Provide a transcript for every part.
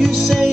you say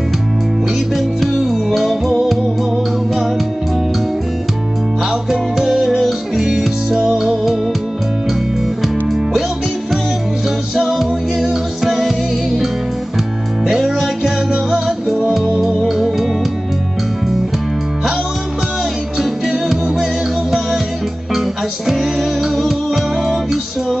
I still love you so.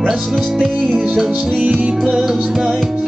restless days and sleepless nights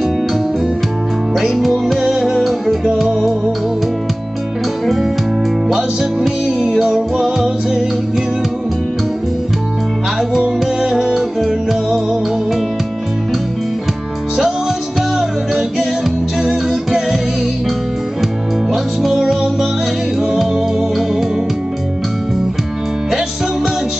Rain will never go Was it me or was it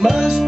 mas must